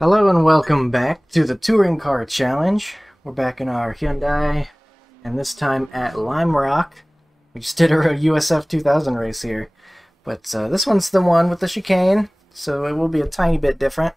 Hello and welcome back to the Touring Car Challenge. We're back in our Hyundai, and this time at Lime Rock. We just did our USF 2000 race here, but uh, this one's the one with the chicane, so it will be a tiny bit different.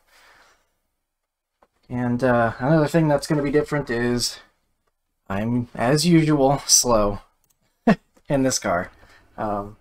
And uh, another thing that's going to be different is I'm, as usual, slow in this car. Um,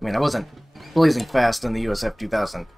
I mean, I wasn't blazing fast in the USF 2000,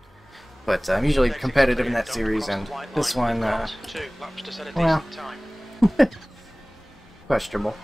but I'm usually competitive in that series, and this one, uh, well, questionable.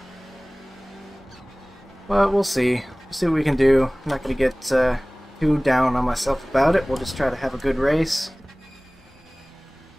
But we'll see. We'll see what we can do. I'm not going to get uh, too down on myself about it. We'll just try to have a good race.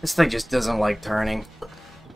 This thing just doesn't like turning.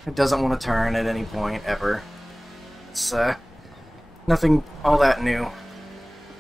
It doesn't want to turn at any point, ever. It's, uh, nothing all that new.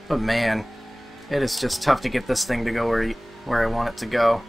But man, it is just tough to get this thing to go where, where I want it to go.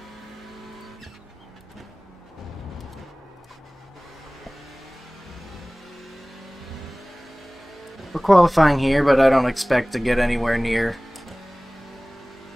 We're qualifying here, but I don't expect to get anywhere near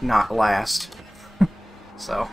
not last. so,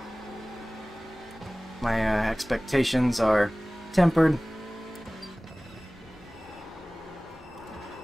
my uh, expectations are tempered.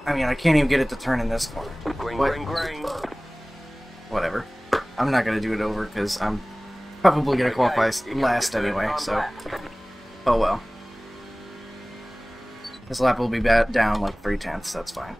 I mean, I can't even get it to turn in this corner. Green, green, green. Whatever. I'm not going to do it over because I'm probably going to qualify s- You got last anyway, so... Oh well. This lap will be ba down like three tenths, that's fine.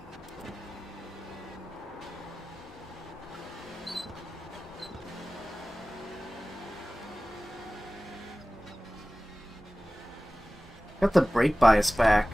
Got the brake bias back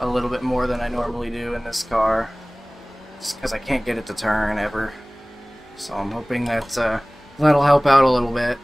a little bit more than I normally do in this car. Just because I can't get it to turn ever. So I'm hoping that uh, that'll help out a little bit.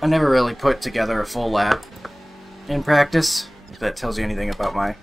I never really put together a full lap in practice, if that tells you anything about my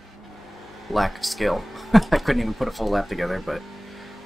lack of skill. I couldn't even put a full lap together, but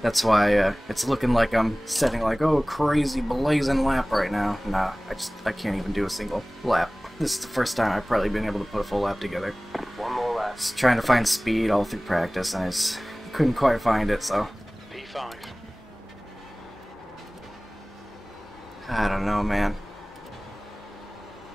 that's why uh, it's looking like I'm setting like, oh, crazy blazing lap right now. Nah, I just, I can't even do a single lap. This is the first time I've probably been able to put a full lap together. One more lap. Just trying to find speed all through practice, and I just couldn't quite find it, so... P5. I don't know, man.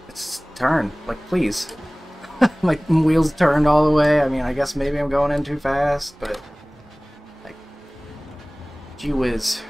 It's turn. Like, please. My wheels turned all the way. I mean, I guess maybe I'm going in too fast, but... Like... Gee whiz.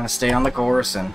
To stay on the course and...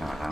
I don't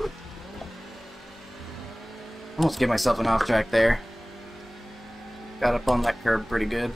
know. Almost get myself an off track there. Got up on that curb pretty good.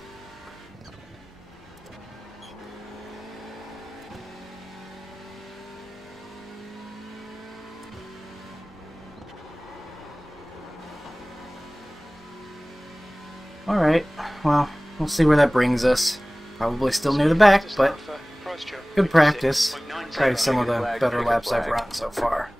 Alright, well, see where that brings us. Probably still near the back, but good practice. Try some of the better laps I've run so far.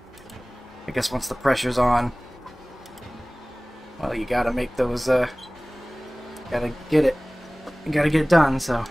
I guess once the pressure's on, well, you gotta make those, uh, gotta get it, you gotta get it done, so.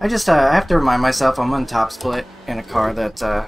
I just, uh, I have to remind myself I'm on top split in a car that, uh,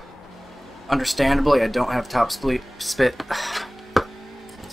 understandably I don't have top split, spit,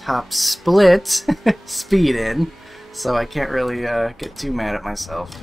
top split speed in, so I can't really, uh, get too mad at myself.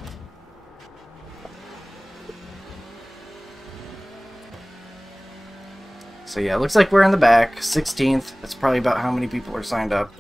So yeah, it looks like we're in the back, 16th. That's probably about how many people are signed up,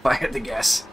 if I had to guess.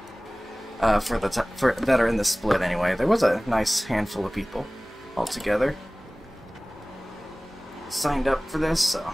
Uh, for the for that are in the split anyway. There was a nice handful of people altogether signed up for this, so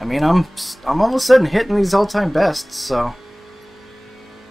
I mean, I'm I'm all of a sudden hitting these all-time bests, so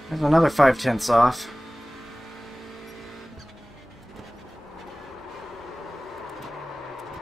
there's another five tenths off.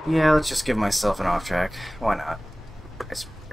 Yeah, let's just give myself an off track. Why not?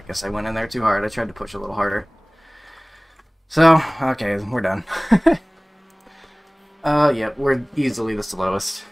I guess I went in there too hard. I tried to push a little harder. So, okay, we're done. uh, yeah, we're easily the slowest.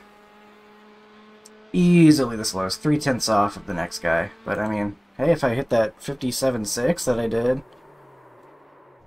Easily the slowest. Three tenths off of the next guy. But, I mean, hey, if I hit that 57.6 that I did,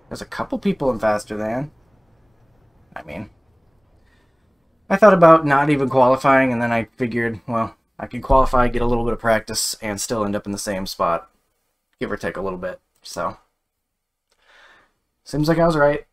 there's a couple people in faster than. I mean, I thought about not even qualifying, and then I figured, well, I can qualify, get a little bit of practice, and still end up in the same spot, give or take a little bit. So, seems like I was right.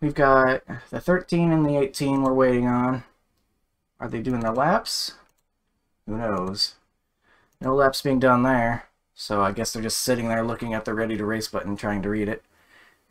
We've got the 13 and the 18 we're waiting on. Are they doing the laps? Who knows? No laps being done there, so I guess they're just sitting there looking at the ready to race button, trying to read it.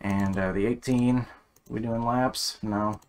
And uh, the 18, we doing laps? No.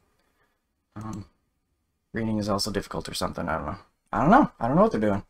Um, reading is also difficult or something. I don't know. I don't know. I don't know what they're doing.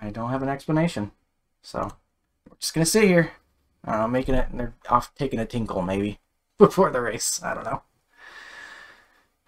I don't have an explanation. So, we're just going to sit here. I don't know, making it, and they're off taking a tinkle maybe before the race. I don't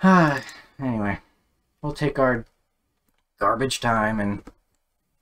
know. anyway, we'll take our garbage time and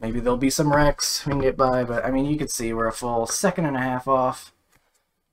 maybe there'll be some wrecks we can get by. But, I mean, you can see we're a full second and a half off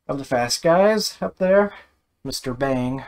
of the fast guys up there. Mr. Bang,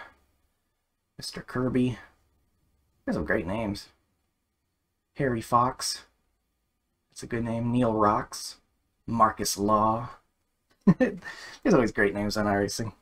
Mr. Kirby. There's some great names. Harry Fox. That's a good name. Neil Rocks. Marcus Law. There's always great names on iRacing.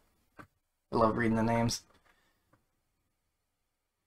I love reading the names.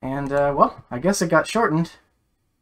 And, uh, well, I guess it got shortened.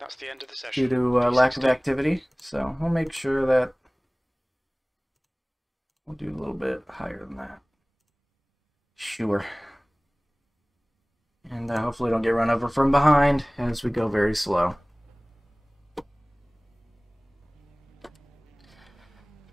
That's the end of the session. Due to uh, lack of activity. So, we'll make sure that we'll do a little bit higher than that. Sure. And uh, hopefully don't get run over from behind as we go very slow.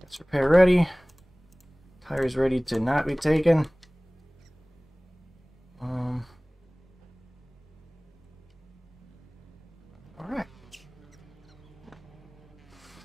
Let's repair ready. Tires ready to not be taken. Um, Alright.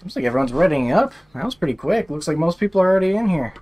Looks like everyone's readying up. That was pretty quick. Looks like most people are already in here.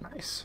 Nice.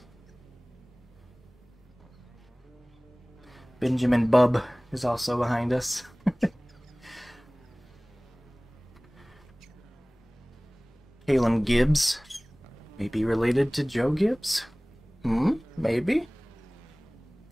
Benjamin Bub is also behind us. Kalen Gibbs. Maybe related to Joe Gibbs? Hmm? Maybe?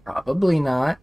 Probably not.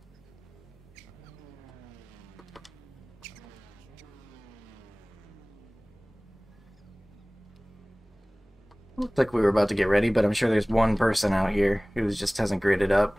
Looked like we were about to get ready, but I'm sure there's one person out here who just hasn't graded up.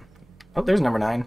Oh, there's number nine.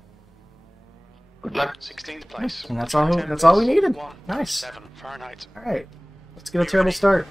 Good luck. 16th place. And that's all. That's all we needed. One, Nice. Seven Fahrenheit. All right, let's get a terrible start.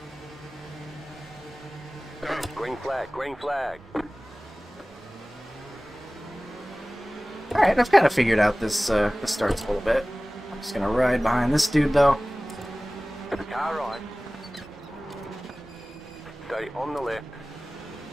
Green flag, green flag. All right, I've kind of figured out this uh, this starts a little bit. I'm just gonna ride behind this dude though. Car right. Stay on the left.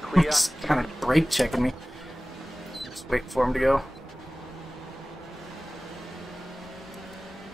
Clear. Kind of brake checking me. Just wait for him to go. All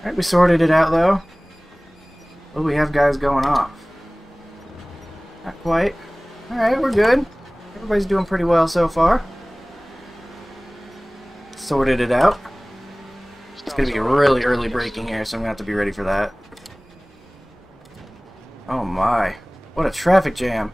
right, we sorted it out though. Oh, we have guys going off. Not quite. All right, we're good. Everybody's doing pretty well so far. Sorted it out. It's gonna be a really early braking here, so I'm gonna have to be ready for that. Oh my. What a traffic jam.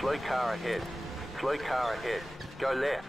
Slow car ahead. Slow car ahead. Go left.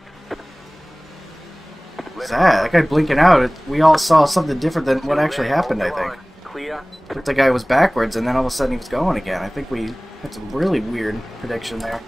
What's that? That guy blinking out. It, we all saw something different than what actually happened, I think. Clear. Looked like guy was backwards, and then all of a sudden he was going again. I think we had some really weird prediction there.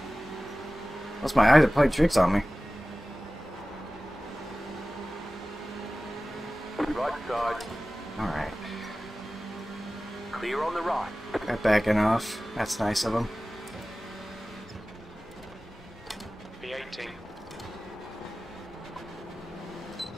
Unless my eyes are playing tricks on me. Right side. Alright. Clear on the right. Got backing off. That's nice of him. B18.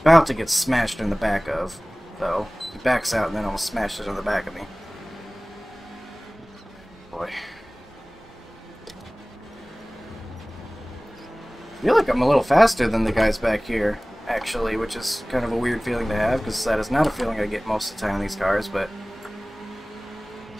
About to get smashed in the back of, though. He backs out and then almost smashes it in the back of me. Boy. I feel like I'm a little faster than the guys back here, actually, which is kind of a weird feeling to have, because that is not a feeling I get most of the time in these cars, but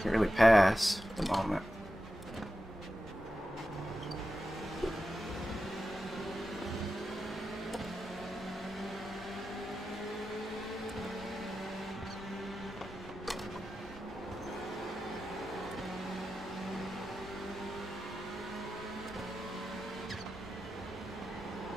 can't really pass at the moment.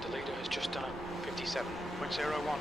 The leader has just done 57.01.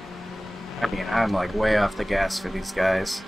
I mean, I'm like way off the gas for these guys.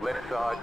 Left side.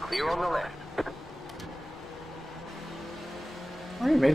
Clear on the left.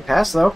You made it past though.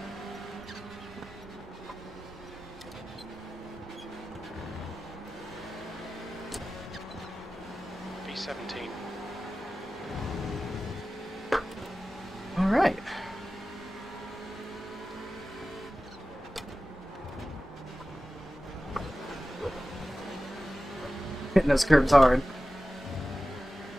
B17. All right. Hitting those curbs hard.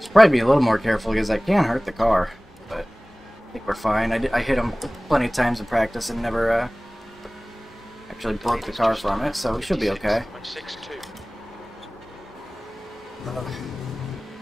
Should probably be a little more careful because I can't hurt the car, think we're fine. I, di- I hit him plenty of times in practice and never uh, actually broke the car from it, so we should be okay. 162.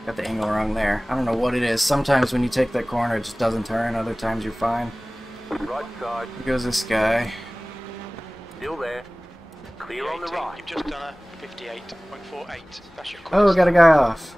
Got the angle wrong there. I don't know what it is. Sometimes when you take that corner, it just doesn't turn. Other times you're fine. Right side. Here goes this guy. Still there. Clear on the right. You've just done a 58.48. That's your Oh, got a guy off.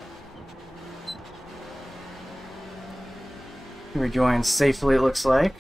He rejoins safely, it looks like.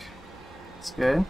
That's good.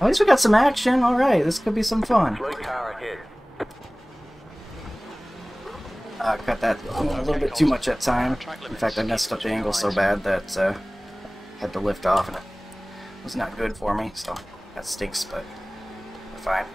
At least we got some action. Alright, this could be some fun. Uh, cut that a little bit too much at time. In fact, I messed up the angle so bad that uh, had to lift off, and it was not good for me. So that stinks, but fine.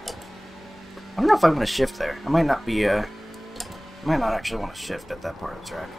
I don't know if I want to shift there. I might not be. Uh, I might not actually want to shift at that part of the track.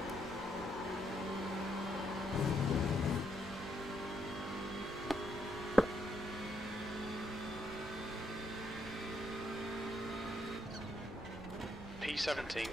P17.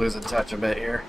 Losing touch a bit here.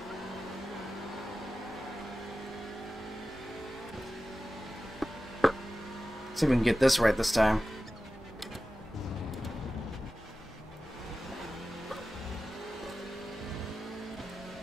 See if we can get this right this time.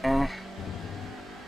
Eh.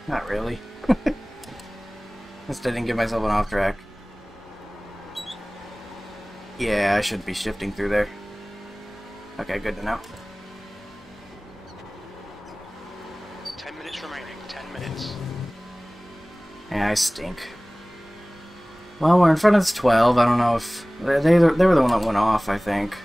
Not really. Instead, I didn't give myself an off track. Yeah, I should be shifting through there. Okay, good to know. Yeah, I stink. Well, we're in front of this 12. I don't know if... They, they, they were the one that went off, I think.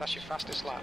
That's your fastest lap.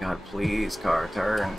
God, please, car, turn.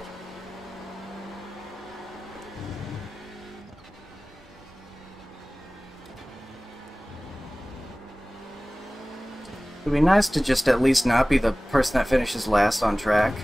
It'd be nice to just at least not be the person that finishes last on track.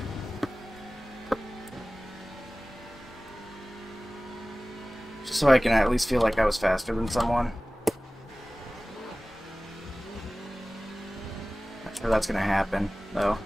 Just so I can at least feel like I was faster than someone. Not sure that's gonna happen, though.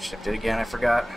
Shifted again, I forgot.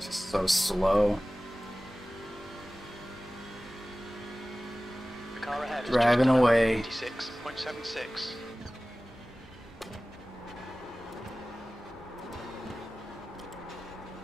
Just so slow. The car ahead is Driving just done a away. 56.76.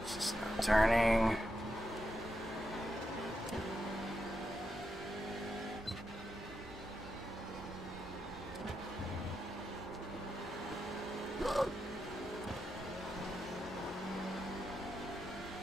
Just not turning.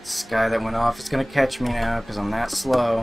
This guy that went off is gonna catch me now because I'm that slow.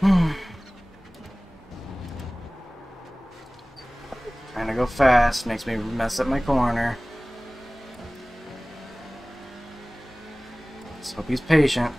Hmm. Trying to go fast makes me mess up my corner. Let's hope he's patient.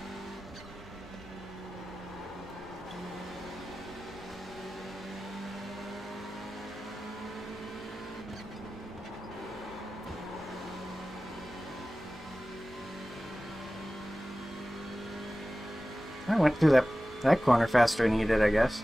I went through that that corner faster than he did, I guess.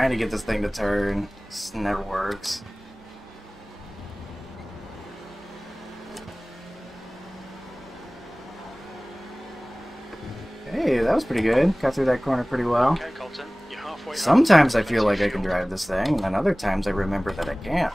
trying to get this thing to turn. This never works. Hey, that was pretty good. Got through that corner pretty well. Okay, Colton, Sometimes I feel like I can drive this thing, and then other times I remember that I can't.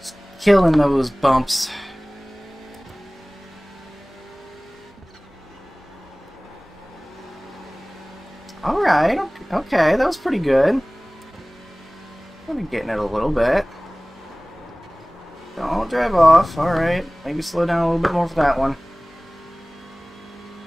Just killing those bumps. Alright, okay, that was pretty good. I'm getting it a little bit. Don't drive off, alright. Maybe slow down a little bit more for that one.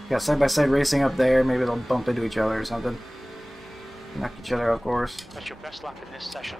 Got side-by-side racing up there, maybe they'll bump into each other or something. Knock each other off course. That's your best lap in this session.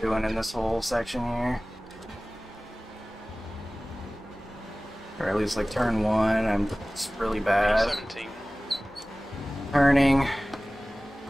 Doing in this whole section here. Or at least like turn one, I'm it's really bad. 17. Turning.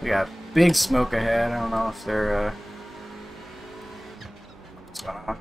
We got big smoke ahead. I don't know if they're uh what's going on.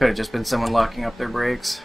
Could have just been someone locking up their brakes.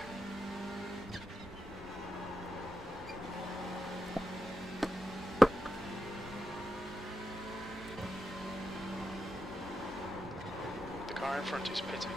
The car in front is pitting.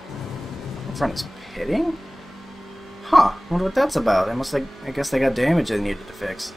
In front is pitting? Huh, wonder what that's about. They must like I guess they got damage they needed to fix.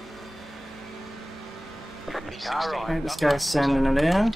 B16. Alright, this guy's sending it in.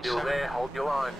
Still there, hold your line.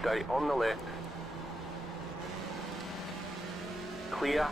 Stay on the left. Clear.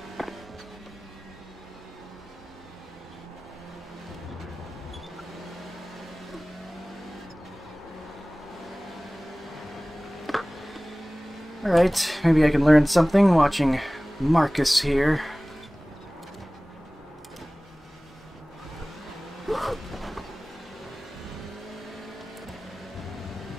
Alright, maybe I can learn something watching Marcus here.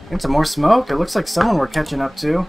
Get some more smoke. It looks like someone we're catching up to.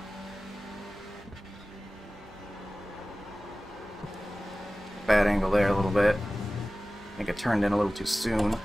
Bad angle there a little bit. I think it turned in a little too soon.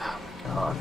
Oh my god.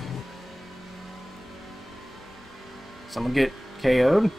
Someone get KO'd?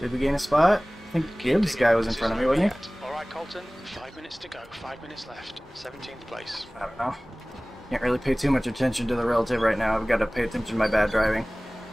Did we gain a spot? I think Gibbs guy was in front of me, wasn't he? Alright, Colton, five minutes to go, five minutes left. 17th place. I don't know. Can't really pay too much attention to the relative right now. I've got to pay attention to my bad driving,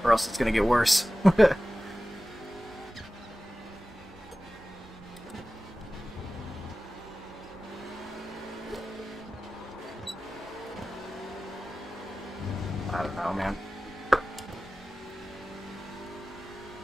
or else it's gonna get worse. I don't know, man.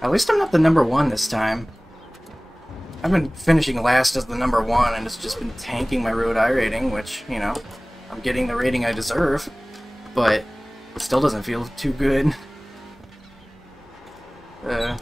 At least I'm not the number one this time. I've been finishing last as the number one, and it's just been tanking my road iRating, which, you know, I'm getting the rating I deserve, but it still doesn't feel too good. Uh,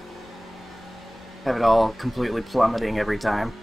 have it all completely plummeting every time.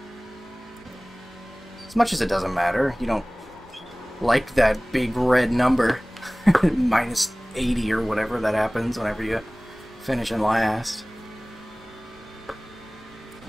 As much as it doesn't matter, you don't like that big red number, minus 80 or whatever that happens whenever you finish in last.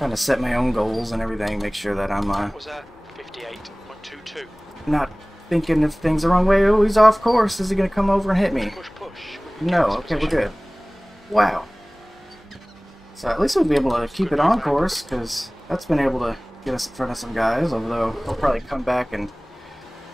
Trying to set my own goals and everything, make sure that I'm uh, That was a 58.22. not thinking if things the wrong way. Oh, he's off course. Is he going to come over and hit me? Push, push. No, okay, we're good. Wow. So at least we'll be able to keep it on course, because that's been able to get us in front of some guys, although he'll probably come back and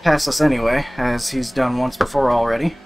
pass us anyway, as he's done once before already.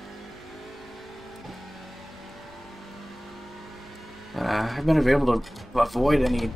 Uh, I've been able to avoid any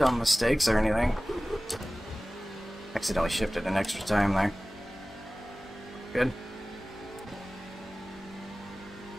dumb mistakes or anything. Accidentally shifted an extra time there. Good.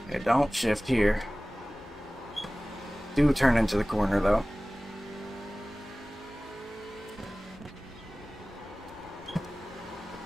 Okay, don't shift here. Do turn into the corner, though.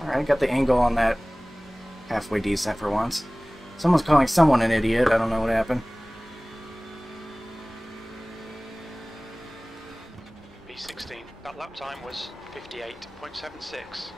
Alright, got the angle on that halfway decent for once. Someone's calling someone an idiot. I don't know what happened. That lap time was 58.76.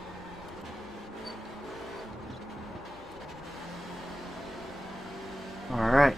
Alright.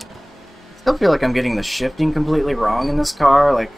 I Still feel like I'm getting the shifting completely wrong in this car. Like,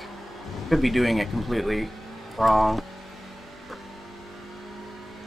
could be doing it completely wrong.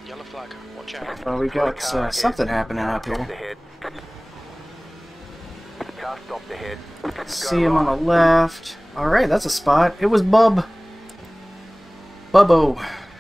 Yellow yellow flag. Watch out. Well, we got uh, something happening up here. the head. Car stopped ahead. See him on the left. Alright, that's a spot. It was Bub. Bubbo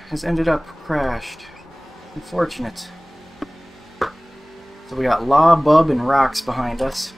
has ended up crashed. Unfortunate. So we got Law, Bub, and Rocks behind us.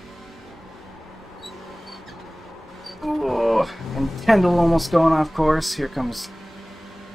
Oh, and Kendall almost going off course. Here comes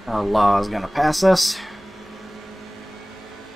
uh, Law is gonna pass us.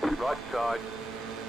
Right side.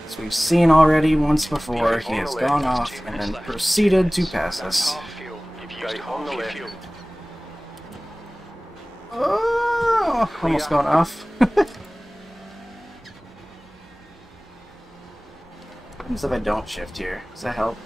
As we've seen already once before, he has gone off and then proceeded to pass us. half fuel. You've used Okay, on half the your left. fuel. Oh, almost gone off. What if I don't shift here? Does that help?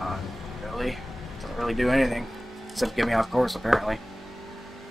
Uh, really? Doesn't really do anything. Except get me off course, apparently.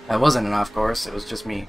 That wasn't an off course, it was just me.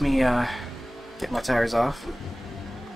Me, uh, getting my tires off.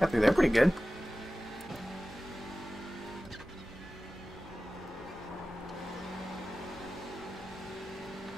Got through there pretty good.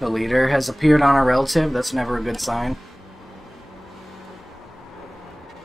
The leader has appeared on our relative. That's never a good sign.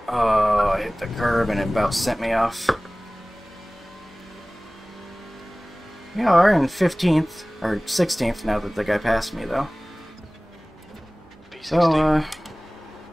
Oh, I hit the curb and it about sent me off. Yeah, we're in 15th, or 16th now that the guy passed me, though. So, uh,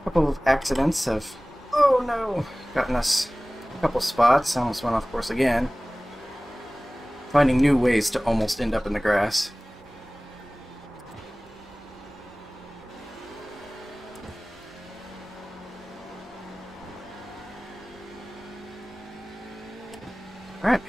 a couple of accidents have, oh no, gotten us a couple spots. I almost went off course again. Finding new ways to almost end up in the grass. Alright.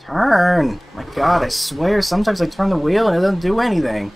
Turn! My god, I swear, sometimes I turn the wheel and it doesn't do anything.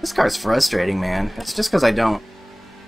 This car's frustrating, man. It's just because I don't...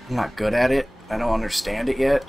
I'm not good at it. I don't understand it yet.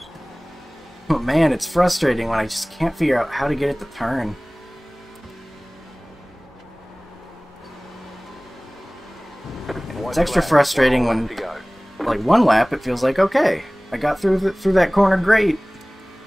But man, it's frustrating when I just can't figure out how to get it to turn. It's extra frustrating when like one lap, it feels like okay, I got through the, through that corner great.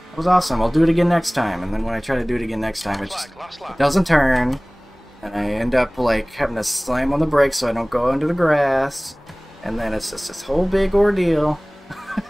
That was awesome. I'll do it again next time. And then when I try to do it again next time, it just lap. doesn't turn, and I end up like having to slam on the brakes so I don't go into the grass, and then it's just this whole big ordeal.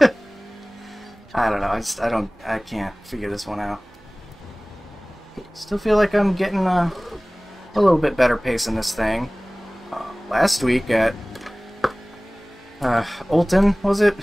I don't know. I just I don't I can't figure this one out. Still feel like I'm getting a, a little bit better pace in this thing. Uh, last week at uh, Oulton, was it?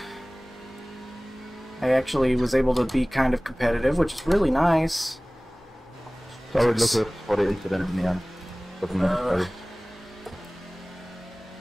I actually was able to be kind of competitive, which is really nice. Sorry, Lucas, for the incident in the end. Doesn't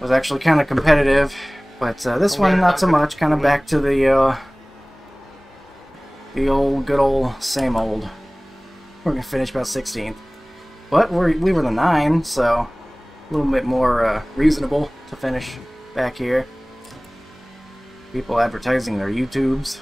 was actually kind of competitive, but uh, this one not so much. Kind of back to the uh, the old good old same old. We're gonna finish about 16th, but we we were the nine, so a little bit more uh, reasonable to finish back here. People advertising their YouTubes.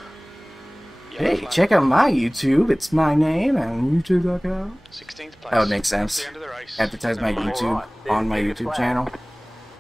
Yellow Hey, check out my YouTube. It's my name and YouTube.com. 16th place. That would make sense. The end of the race. Advertise my YouTube on my YouTube channel,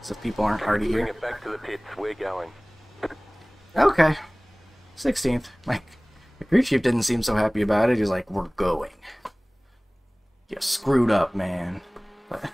so if people aren't already Bring here. it back to the pits. We're going. Okay. 16th. Like, the crew chief didn't seem so happy about it. He's like, we're going. You screwed up, man. But,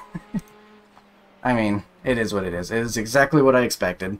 I mean, it is what it is. It is exactly what I expected.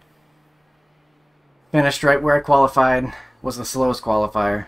Finished right where I qualified. Was the slowest qualifier.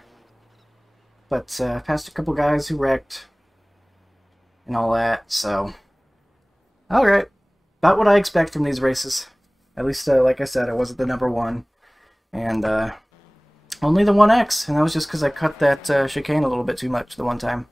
But, uh, passed a couple guys who wrecked. And all that, so... Alright. About what I expect from these races. At least, uh, like I said, I wasn't the number one and uh, only the 1X, and that was just because I cut that uh, chicane a little bit too much the one time.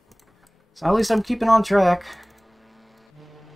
So at least I'm keeping on track.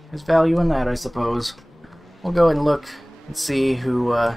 There's value in that, I suppose. We'll go and look and see who, uh,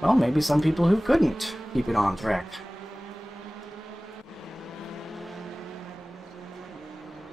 well, maybe some people who couldn't keep it on track.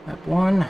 Lap one.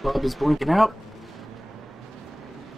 Club is blinking out.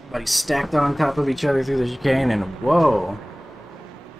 Everybody's stacked on top of each other through the chicane, and whoa.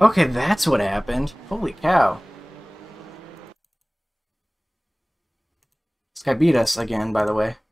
Okay, that's what happened. Holy cow. This guy beat us again, by the way.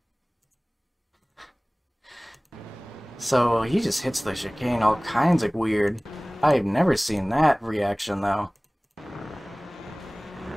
So, he just hits the chicane all kinds of weird. I've never seen that reaction, though.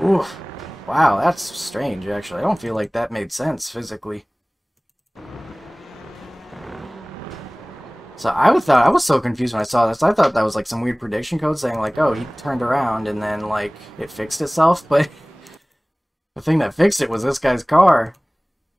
Oof. Wow, that's strange, actually. I don't feel like that made sense physically. So I would thought I was so confused when I saw this. I thought that was like some weird prediction code saying like, oh, he turned around and then like it fixed itself, but the thing that fixed it was this guy's car.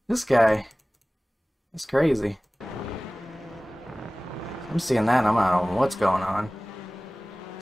This guy. It's crazy. I'm seeing that and I'm not on what's going on.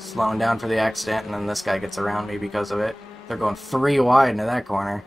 Slowing down for the accident and then this guy gets around me because of it. They're going three wide into that corner.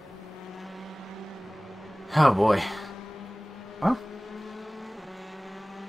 Oh boy. Well,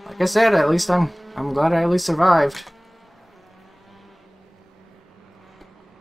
like I said, at least I'm I'm glad I at least survived.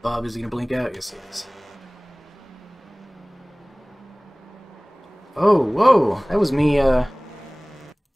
Bob, is he gonna blink out? Yes, he is. Oh, whoa! That was me, uh,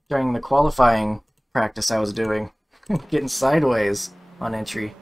during the qualifying practice I was doing. Getting sideways on entry.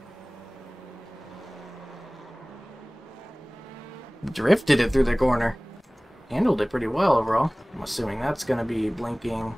Drifted it through the corner. Handled it pretty well overall. I'm assuming that's gonna be blinking.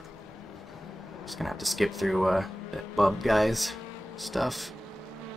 Just gonna have to skip through, uh, that bub guy's stuff.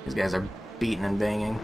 These guys are beating and banging.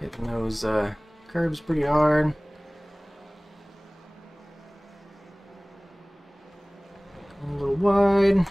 Hitting those uh, curbs pretty hard. A little wide.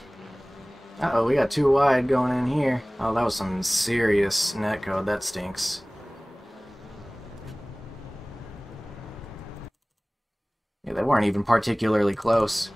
Uh oh we got too wide going in here. Oh, that was some serious netcode. That stinks. Yeah, they weren't even particularly close.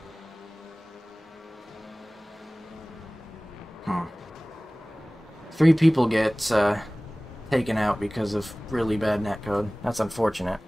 Hmm. Three people get uh, taken out because of really bad netcode. That's unfortunate.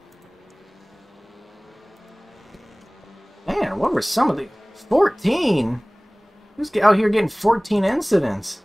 Man, what were some of the... 14? Who's out here getting 14 incidents?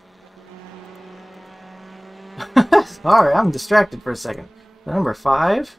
Sorry, I'm distracted for a second. Number 5?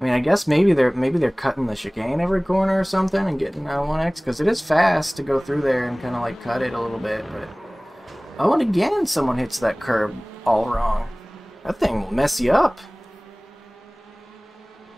I mean, I guess maybe they're maybe they're cutting the chicane every corner or something and getting uh, 1x, because it is fast to go through there and kind of like cut it a little bit, but... Oh, and again, someone hits that curb all wrong. That thing will mess you up.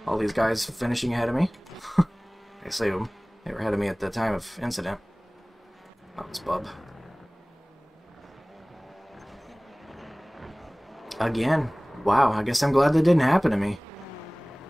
All these guys finishing ahead of me. I say them. They were ahead of me at the time of incident. Oh, it's Bub. Again. Wow, I guess I'm glad that didn't happen to me.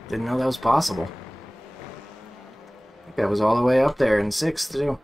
Didn't know that was possible. I think that was all the way up there in 6th, too.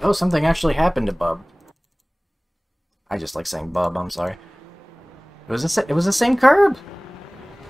Oh, something actually happened to Bub. I just like saying Bub, I'm sorry. It was, a, it was the same curb!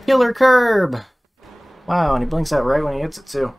Killer curb! Wow, and he blinks out right when he hits it, too.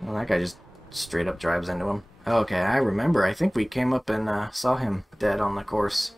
Well, that guy just straight up drives into him. Okay, I remember. I think we came up and uh, saw him dead on the course.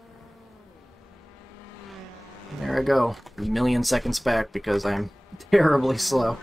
There I go. A million seconds back because I'm terribly slow.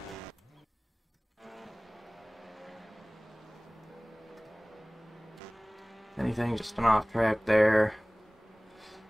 Anything, just an off track there.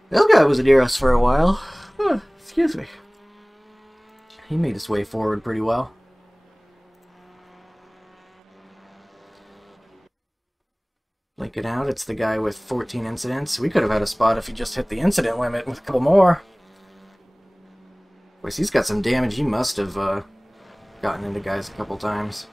This guy was near us for a while. Huh, excuse me. He made his way forward pretty well. Linking out, it's the guy with 14 incidents. We could have had a spot if he just hit the incident limit with a couple more. Course, he's got some damage. He must have uh, gotten into guys a couple times.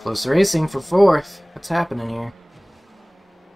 Close racing for fourth. What's happening here?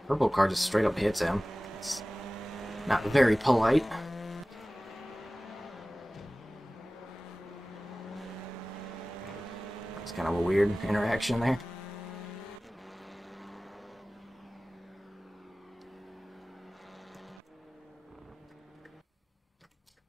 Purple car just straight up hits him. It's not very polite. It's kind of a weird interaction there.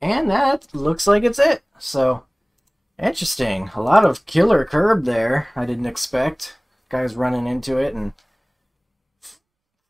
And that looks like it's it. So, interesting. A lot of killer curb there. I didn't expect. Guys running into it and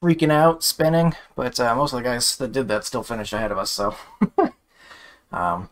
freaking out, spinning. But uh, most of the guys that did that still finished ahead of us, so... um,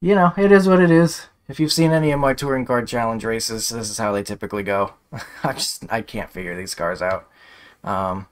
you know, it is what it is. If you've seen any of my touring car challenge races, this is how they typically go. I just I can't figure these cars out. Um,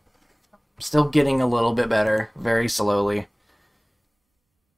still getting a little bit better, very slowly.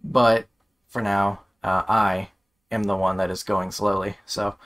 But for now, uh, I am the one that is going slowly. So,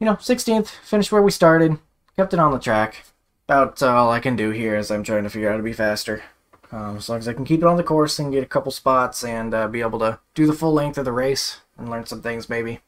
you know, 16th, finished where we started, kept it on the track. About uh, all I can do here is I'm trying to figure out how to be faster. Um, as long as I can keep it on the course and get a couple spots and uh, be able to do the full length of the race and learn some things maybe.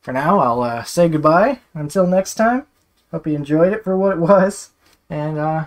for now, I'll uh, say goodbye. Until next time, hope you enjoyed it for what it was, and uh,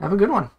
have a good one.